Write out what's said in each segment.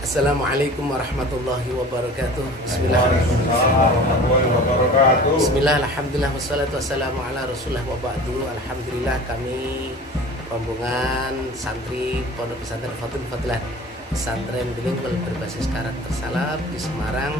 Assalamualaikum warahmatullahi wabarakatuh. Bismillahirrahmanirrahim. Bismillah, alhamdulillah, wassalatu wassalamu ala rasulullah wa ba'du Alhamdulillah kami rombongan santri Pondok Pesantren Fatul Fadlan Pesantren bilingual berbasis karakter salaf di Semarang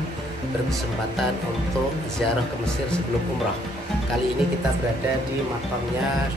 berkesempatan untuk ziarah ke Mesir sebelum umrah Kali ini kita berada di makamnya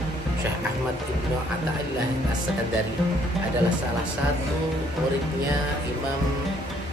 Syekh Ahmad Ibnu Atta'illah As-Sakandari adalah salah satu muridnya Imam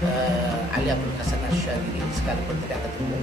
eh, Ali Abdul Hasan Asyadili sekalipun tidak ketemu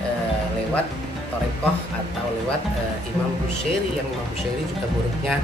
eh, lewat Torekoh atau lewat eh, Imam Busiri yang Imam Busiri juga muridnya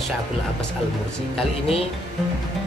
Syekh Abdul Abbas Al-Mursi. Kali ini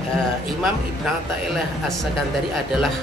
eh, Imam Ibn Atta'illah As-Sakandari adalah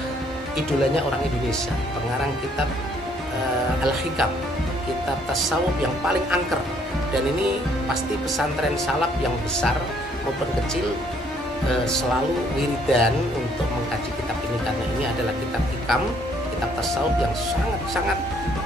idolanya orang Indonesia. Pengarang kitab eh, Al-Hikam kitab tasawuf yang paling angker. Dan ini pasti pesantren salaf yang besar maupun kecil eh, selalu wiridan untuk mengkaji kitab ini. Karena ini adalah kitab hikam kitab tasawuf yang sangat-sangat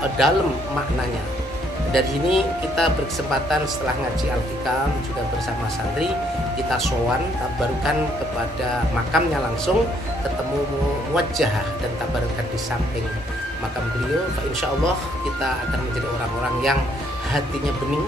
eh, dalam maknanya dari ini kita berkesempatan setelah ngaji al-hikam juga bersama santri kita sowan tabarukan kepada makamnya langsung ketemu wajah dan tabarukan di samping makam beliau. Insya Allah kita akan menjadi orang-orang yang hatinya bening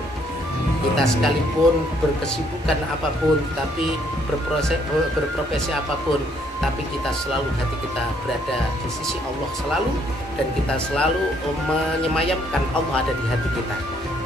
kita sekalipun berkesibukan apa pun tapi berproses berprofesi apa pun tapi kita selalu hati kita berada di sisi Allah selalu dan kita selalu menyemayamkan Allah ada di hati kita.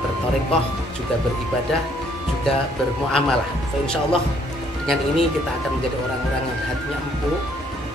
Bertorekoh juga beribadah juga bermuamalah. So, insya Allah dengan ini kita akan menjadi orang-orang yang hatinya empuk.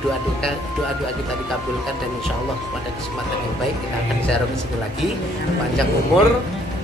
Doa doa doa doa kita dikabulkan dan insya Allah pada kesempatan yang baik kita akan sini lagi. Panjang umur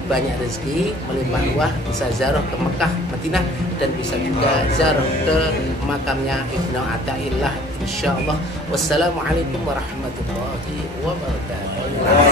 banyak rezeki melimpah ruah bisa ziarah ke Mekah Madinah dan bisa juga ziarah ke makamnya Ibnu Athaillah insyaallah wassalamualaikum warahmatullahi wabarakatuh